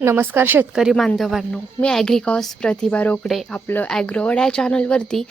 नमस्कार शेतकरी बांधवांनो मी ॲग्रिकॉस प्रतिभा रोकडे आपलं ॲग्रोवड या चॅनलवरती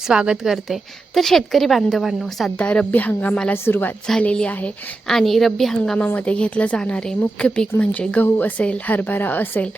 स्वागत करते. तर शेतकरी बांधवांनो सध्या रब्बी हंगामाला सुरुवात झालेली आहे आणि रब्बी हंगामामध्ये घेतलं जाणारे मुख्य पीक म्हणजे गहू असेल हरभरा असेल.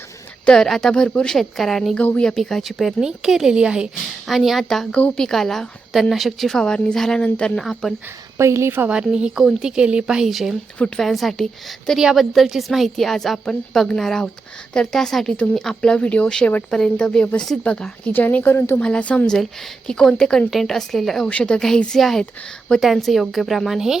तर आता भरपूर शेतकऱ्यांनी गहू या पिकाची पेरणी केलेली आहे. आणि आता गहू पिकाला तणनाशकची फवारणी झाल्यानंतर आपण पहिली फवारणी ही कोणती केली पाहिजे फुटव्यांसाठी? तर याबद्दलचीच माहिती आज आपण बघणार आहोत. तर त्यासाठी तुम्ही आपला व्हिडिओ शेवटपर्यंत व्यवस्थित बघा की जेणेकरून तुम्हाला समजेल की कोणते कंटेंट असलेले औषधं घ्यायची आहेत व त्यांचं योग्य प्रमाण हे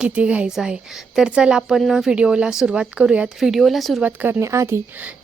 किती घ्यायचं आहे? तर चला आपण व्हिडिओला सुरुवात करूयात. व्हिडिओला सुरुवात करण्याआधी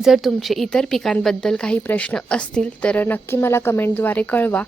जर तुमचे इतर पिकांबद्दल काही प्रश्न असतील तर नक्की मला कमेंटद्वारे कळवा.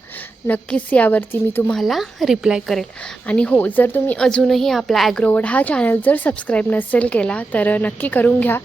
नक्कीच यावरती मी तुम्हाला रिप्लाय करेल. आणि हो जर तुम्ही अजूनही आपला ॲग्रोवर्ड हा चॅनल जर सबस्क्राईब नसेल केला तर नक्की करून घ्या.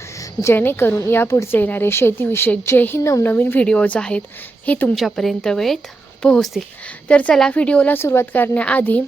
जेणेकरून यापुढचे येणारे शेतीविषयक जेही नवनवीन व्हिडिओज आहेत हे तुमच्यापर्यंत वेळेत पोहोचतील. तर चला व्हिडिओला सुरुवात करण्याआधी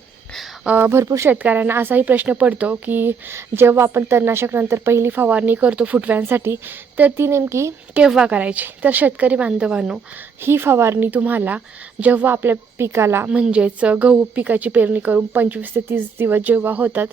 भरपूर शेतकऱ्यांना असाही प्रश्न पडतो की जेव्हा आपण तणनाशकनंतर पहिली फवारणी करतो फुटव्यांसाठी तर ती नेमकी केव्हा करायची? तर शेतकरी बांधवांनो ही फवारणी तुम्हाला जेव्हा आपल्या पिकाला म्हणजेच गहू पिकाची पेरणी करून पंचवीस ते तीस दिवस जेव्हा होतात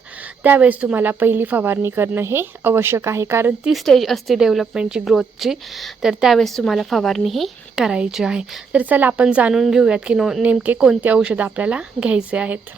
त्यावेळेस तुम्हाला पहिली फवारणी करणं हे आवश्यक आहे. कारण ती स्टेज असते डेव्हलपमेंटची ग्रोथची तर त्यावेळेस तुम्हाला फवारणी ही करायची आहे. तर चला आपण जाणून घेऊयात की नो नेमके कोणते औषधं आपल्याला घ्यायचे आहेत.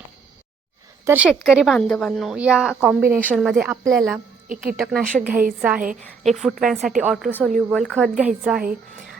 तर शेतकरी बांधवांनो या कॉम्बिनेशनमध्ये आपल्याला एक कीटकनाशक घ्यायचं आहे एक फुटव्यांसाठी ऑटो सोल्युबल खत घ्यायचं आहे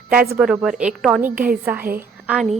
त्याचबरोबर एक टॉनिक घ्यायचं आहे आणि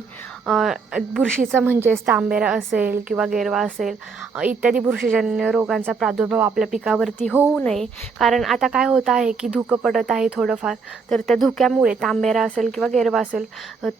बुरशीचा म्हणजेच तांबेरा असेल किंवा गेरवा असेल इत्यादी बुरशीजन्य रोगांचा प्रादुर्भाव आपल्या पिकावरती होऊ नये. कारण आता काय होत आहे की धुकं पडत आहे थोडंफार तर त्या धुक्यामुळे तांबेरा असेल किंवा गेरवा असेल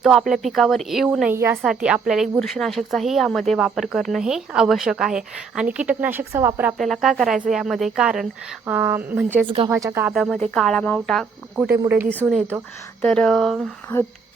तो आपल्या पिकावर येऊ नये. यासाठी आपल्याला एक बुरशीनाशकचाही यामध्ये वापर करणं हे आवश्यक आहे. आणि कीटकनाशकचा वापर आपल्याला का करायचा यामध्ये? कारण म्हणजेच गव्हाच्या गाब्यामध्ये काळा मावटा कुठेमुळे दिसून येतो. तर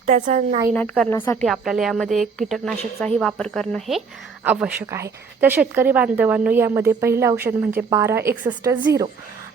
त्याचा नायनाट करण्यासाठी आपल्याला यामध्ये एक कीटकनाशकचाही वापर करणं हे आवश्यक आहे. तर शेतकरी बांधवांनो यामध्ये पहिलं औषध म्हणजे बारा एकसष्ट झिरो.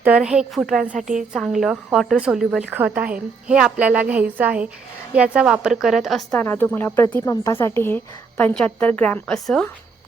तर हे एक फुटव्यांसाठी चांगलं वॉटर सोल्युबल खत आहे. हे आपल्याला घ्यायचं आहे. याचा वापर करत असताना तुम्हाला प्रतिपंपासाठी हे पंच्याहत्तर ग्रॅम असं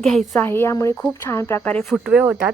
घ्यायचं आहे. यामुळे खूप छान प्रकारे फुटवे होतात.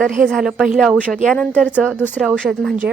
तर हे झालं पहिलं औषध. यानंतरचं दुसरं औषध म्हणजे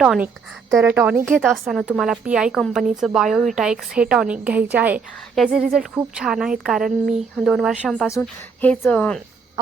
टॉनिक. तर टॉनिक घेत असताना तुम्हाला पी आय कंपनीचं बायोविटाएक्स हे टॉनिक घ्यायचे आहे. याचे रिझल्ट खूप छान आहेत कारण मी दोन वर्षांपासून हेच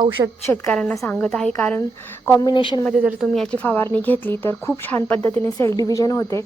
औषध शेतकऱ्यांना सांगत आहे. कारण कॉम्बिनेशनमध्ये जर तुम्ही याची फवारणी घेतली तर खूप छान पद्धतीने सेल डिव्हिजन होते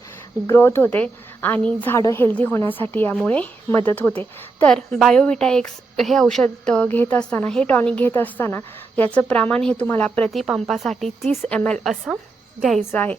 ग्रोथ होते आणि झाडं हेल्दी होण्यासाठी यामुळे मदत होते. तर बायोविटा एक्स हे औषध घेत असताना हे टॉनिक घेत असताना याचं प्रमाण हे तुम्हाला प्रतिपंपासाठी तीस एम एल असं घ्यायचं आहे.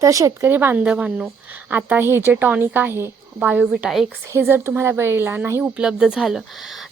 तर शेतकरी बांधवांनो आता हे जे टॉनिक आहे बायोविटा एक्स हे जर तुम्हाला वेळेला नाही उपलब्ध झालं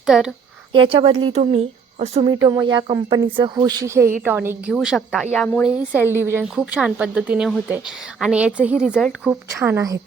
तर याच्या बदली तुम्ही सुमिटोमो या कंपनीचं होशी हेही टॉनिक घेऊ शकता. यामुळेही सेल डिव्हिजन खूप छान पद्धतीने होते आणि याचेही रिझल्ट खूप छान आहेत.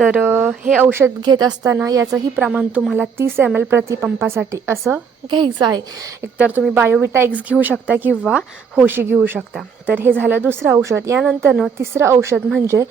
तर हे औषध घेत असताना याचंही प्रमाण तुम्हाला तीस एम एल प्रतिपंपासाठी असं घ्यायचं आहे. एकतर तुम्ही बायोविटा एक्स घेऊ शकता किंवा होशी घेऊ शकता. तर हे झालं दुसरं औषध. यानंतरनं तिसरं औषध म्हणजे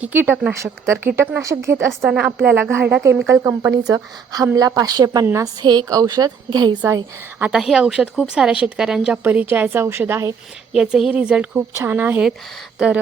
की कीटकनाशक. तर कीटकनाशक घेत असताना आपल्याला घारडा केमिकल कंपनीचं हमला पाचशे पन्नास हे एक औषध घ्यायचं आहे. आता हे औषध खूप साऱ्या शेतकऱ्यांच्या परिचयाचं औषध आहे. याचेही रिझल्ट खूप छान आहेत. तर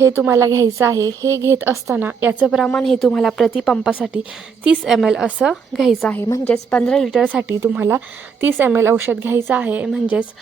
हे तुम्हाला घ्यायचं आहे. हे घेत असताना याचं प्रमाण हे तुम्हाला प्रतिपंपासाठी तीस एम एल असं घ्यायचं आहे. म्हणजेच पंधरा लिटरसाठी तुम्हाला तीस एम एल औषध घ्यायचं आहे. म्हणजेच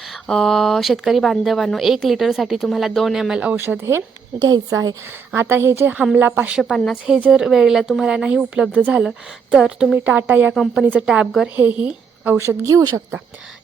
शेतकरी बांधवांनो एक लिटरसाठी तुम्हाला दोन एम एल औषध हे घ्यायचं आहे. आता हे जे हमला पाचशे पन्नास हे जर वेळेला तुम्हाला नाही उपलब्ध झालं तर तुम्ही टाटा या कंपनीचं टॅबगर हेही औषध घेऊ शकता.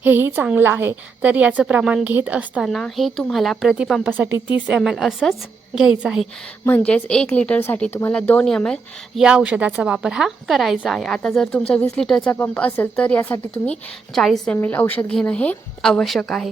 हेही चांगलं आहे. तर याचं प्रमाण घेत असताना हे तुम्हाला प्रतिपंपासाठी तीस एम एल असंच घ्यायचं आहे. म्हणजेच एक लिटरसाठी तुम्हाला दोन एम एल या औषधाचा वापर हा करायचा आहे. आता जर तुमचा वीस लिटरचा पंप असेल तर यासाठी तुम्ही चाळीस एम एल औषध घेणं हे आवश्यक आहे.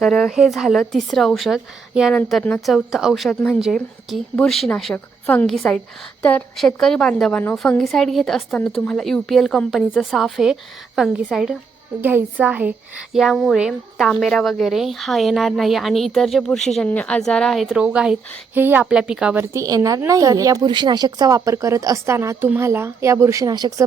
तर हे झालं तिसरं औषध. यानंतरनं चौथं औषध म्हणजे की बुरशीनाशक फंगीसाईड. तर शेतकरी बांधवांनो फंगीसाईड घेत असताना तुम्हाला यू पी एल कंपनीचं साफ हे फंगीसाईड घ्यायचं आहे. यामुळे तांबेरा वगैरे हा येणार नाही आणि इतर जे बुरशीजन्य आजार आहेत रोग आहेत हेही आपल्या पिकावरती येणार नाही तर या बुरशीनाशकचा वापर करत असताना तुम्हाला या बुरशीनाशकचं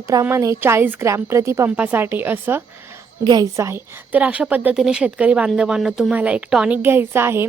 प्रमाण आहे चाळीस ग्रॅम प्रतिपंपासाठी असं घ्यायचं आहे. तर अशा पद्धतीने शेतकरी बांधवांना तुम्हाला एक टॉनिक घ्यायचं आहे.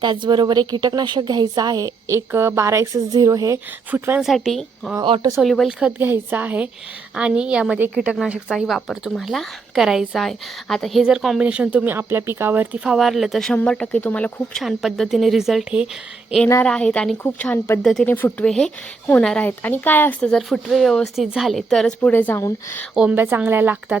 त्याचबरोबर एक कीटकनाशक घ्यायचं आहे. एक बारा एक्सेस झिरो हे फुटव्यांसाठी ऑटो सोल्युबल खत घ्यायचं आहे आणि यामध्ये कीटकनाशकचाही वापर तुम्हाला करायचा आहे. आता हे जर कॉम्बिनेशन तुम्ही आपल्या पिकावरती फवारलं तर शंभर टक्के तुम्हाला खूप छान पद्धतीने रिझल्ट हे येणार आहेत आणि खूप छान पद्धतीने फुटवे हे होणार आहेत. आणि काय असतं जर फुटवे व्यवस्थित झाले तरच पुढे जाऊन ओंब्या चांगल्या लागतात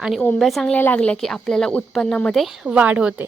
आणि ओंब्या चांगल्या लागल्या की आपल्याला उत्पन्नामध्ये वाढ होते.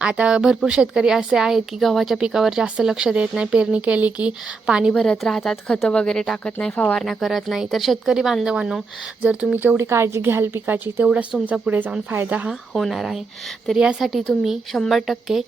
आता भरपूर शेतकरी असे आहेत की गव्हाच्या पिकावर जास्त लक्ष देत नाही पेरणी केली की पाणी भरत राहतात खतं वगैरे टाकत नाही फवारण्या करत नाही. तर शेतकरी बांधवांनो जर तुम्ही जेवढी काळजी घ्याल पिकाची तेवढाच तुमचा पुढे जाऊन फायदा हा होणार आहे. तर यासाठी तुम्ही शंभर टक्के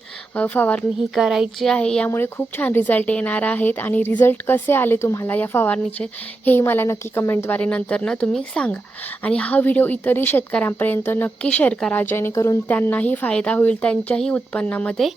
फवारणी ही करायची आहे. यामुळे खूप छान रिझल्ट येणार आहेत. आणि रिझल्ट कसे आले तुम्हाला या फवारणीचे हेही मला नक्की कमेंटद्वारे नंतर ना तुम्ही सांगा. आणि हा व्हिडिओ इतरही शेतकऱ्यांपर्यंत नक्की शेअर करा जेणेकरून त्यांनाही फायदा होईल त्यांच्याही उत्पन्नामध्ये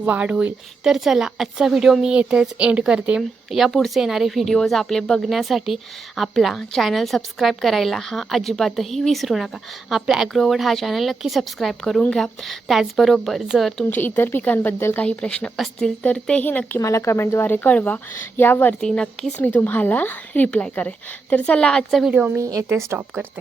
वाढ होईल. तर चला आजचा व्हिडिओ मी येथेच एंड करते. या पुढचे येणारे व्हिडिओज आपले बघण्यासाठी आपला चॅनल सबस्क्राईब करायला हा अजिबातही विसरू नका. आपला ॲग्रोवर्ड हा चॅनल नक्की सबस्क्राईब करून घ्या. त्याचबरोबर जर तुमचे इतर पिकांबद्दल काही प्रश्न असतील तर तेही नक्की मला कमेंटद्वारे कळवा. यावरती नक्कीच मी तुम्हाला रिप्लाय करेल तर चला आजचा व्हिडिओ मी येथे स्टॉप करते.